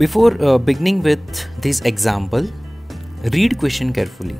Before uh, beginning with this example, read question carefully.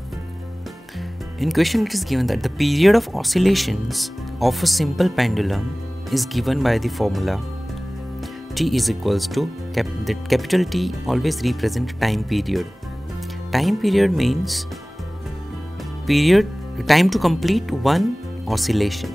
In question it is given that the period of oscillations of a simple pendulum is given by the formula t is equals to cap the capital T always represent time period. Time period means period time to complete one oscillation.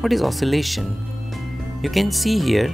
What is oscillation? You can see here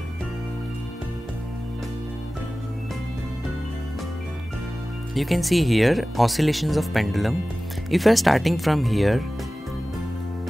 you can see here oscillations of pendulum. If you are starting from here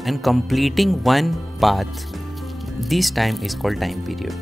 and completing one path this time is called time period.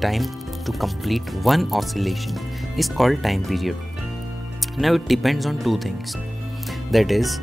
Time to complete one oscillation is called time period. Now it depends on two things. That is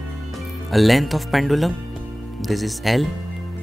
a length of pendulum this is L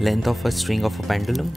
length of a string of a pendulum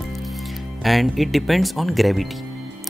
and it depends on gravity.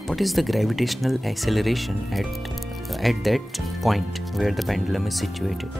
What is the gravitational acceleration at at that point where the pendulum is situated.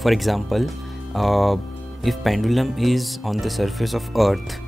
For example uh, if pendulum is on the surface of earth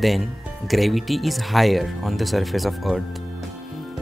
then gravity is higher on the surface of earth.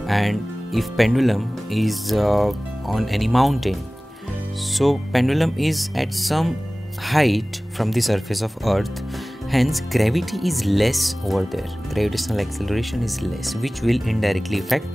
And if pendulum is uh, on any mountain so pendulum is at some height from the surface of earth hence gravity is less over there. Gravitational acceleration is less which will indirectly affect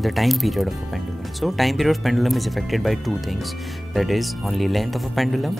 the time period of a pendulum. So time period of pendulum is affected by two things. That is only length of a pendulum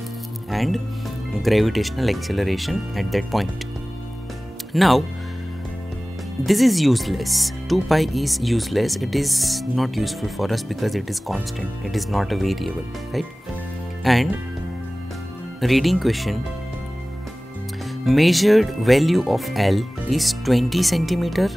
and gravitational acceleration at that point. Now this is useless. 2 pi is useless. It is not useful for us because it is constant. It is not a variable right? And reading question measured value of L is 20 centimeter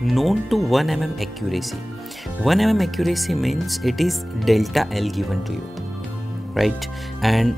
known to 1 mm accuracy. 1 mm accuracy means it is delta L given to you right? And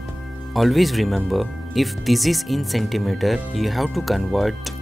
always remember if this is in centimeter you have to convert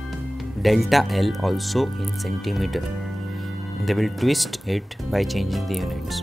delta L also in centimeter. They will twist it by changing the units.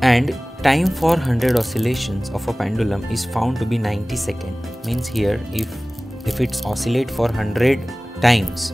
And time for 100 oscillations of a pendulum is found to be 90 second. Means here if if it's oscillate for 100 times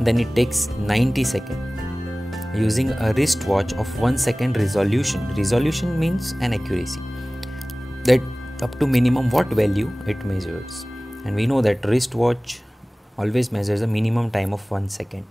then it takes 90 second using a wristwatch of 1 second resolution. Resolution means an accuracy that up to minimum what value it measures and we know that wristwatch always measures a minimum time of 1 second.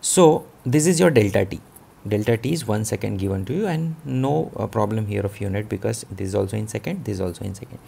So this is your delta t. Delta t is 1 second given to you and no uh, problem here of unit because this is also in second, this is also in second.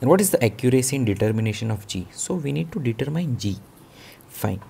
And what is the accuracy in determination of g? So we need to determine g. Fine.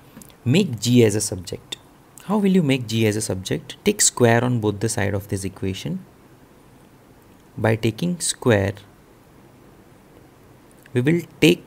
Make g as a subject how will you make g as a subject? Take square on both the side of this equation. By taking square, we will take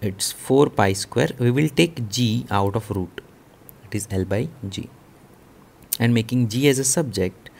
it's 4 pi square. We will take g out of root. It is L by g. And making g as a subject,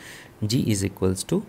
g is equals to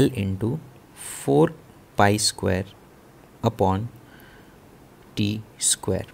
L into 4 pi square upon t square.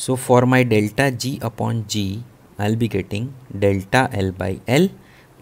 So for my delta g upon g, I'll be getting delta L by L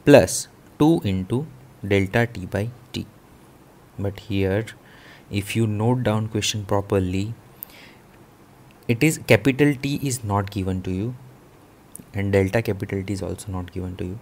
plus 2 into delta T by T. But here if you note down question properly it is capital T is not given to you and delta capital T is also not given to you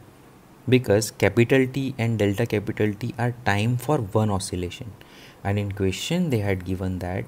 because capital T and delta capital T are time for one oscillation and in question they had given that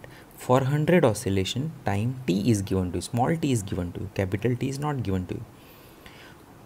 for 100 oscillation time t is given to you small t is given to you capital T is not given to you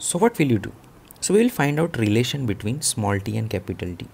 so what will you do? So we will find out relation between small t and capital T.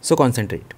So concentrate.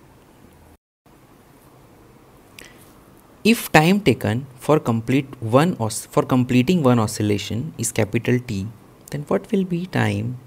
If time taken for complete one for completing one oscillation is capital T, then what will be time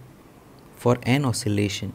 for n oscillation?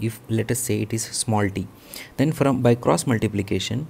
If let us say it is small t, then from by cross multiplication,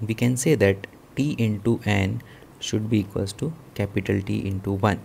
we can say that t into n should be equals to capital T into 1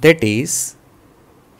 that is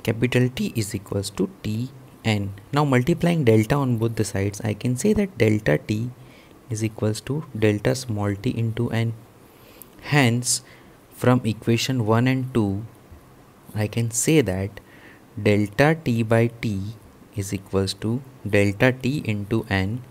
capital T is equals to T n. Now multiplying delta on both the sides I can say that delta T is equals to delta small t into n. Hence from equation 1 and 2 I can say that delta T by T is equals to delta T into n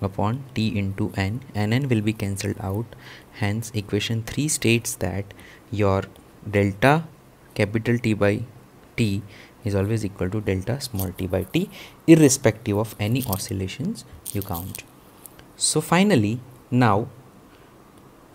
upon T into n and n will be cancelled out hence equation 3 states that your delta capital T by T is always equal to delta small t by t irrespective of any oscillations you count. So finally now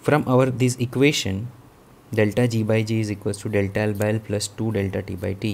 from our this equation delta g by g is equals to delta l by l plus 2 delta t by t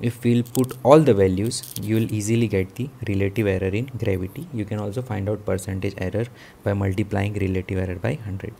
if we'll put all the values you will easily get the relative error in gravity. You can also find out percentage error by multiplying relative error by 100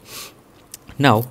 now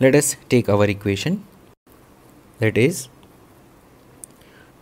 let us take our equation. That is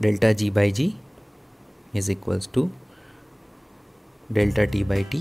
delta g by g is equals to delta t by t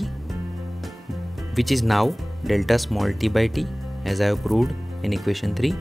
which is now delta small t by t as I have proved in equation 3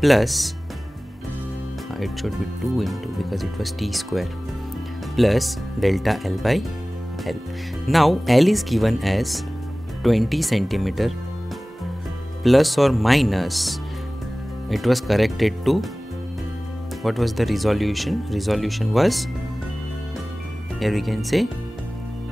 plus it should be 2 into because it was t square plus delta L by L. Now L is given as 20 centimeter plus or minus it was corrected to what was the resolution? Resolution was here we can say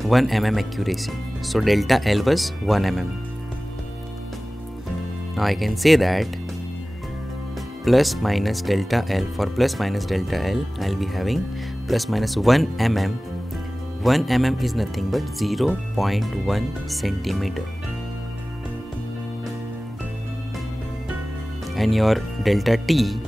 1 mm accuracy. So delta L was 1 mm. Now I can say that plus minus delta L. For plus minus delta L I'll be having plus minus 1 mm 1 mm is nothing but 0.1 centimeter. And your delta T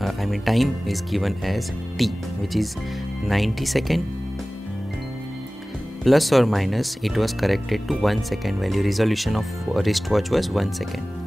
uh, I mean time is given as t which is 90 second. Plus or minus it was corrected to 1 second value. Resolution of wristwatch was 1 second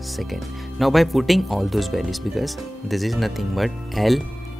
second now by putting all those values because this is nothing but L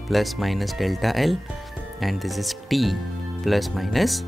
plus minus delta L and this is T plus minus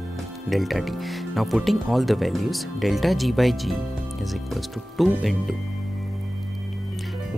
delta T now putting all the values delta G by G is equals to 2 into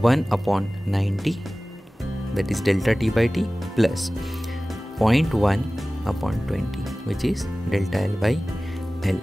1 upon 90 that is delta t by t plus 0.1 upon 20 which is delta L by L.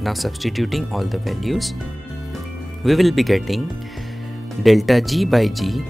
Now substituting all the values we will be getting delta G by G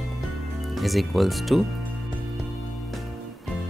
is equals to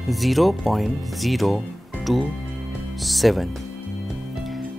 0.027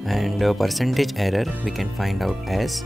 and uh, percentage error we can find out as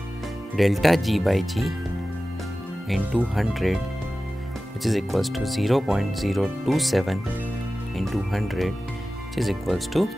delta G by G into 100 which is equals to 0.027 into 100 which is equals to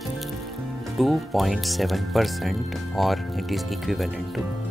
2.7 percent or it is equivalent to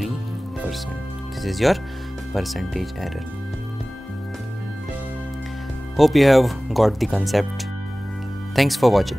3 percent. This is your percentage error. Hope you have got the concept. Thanks for watching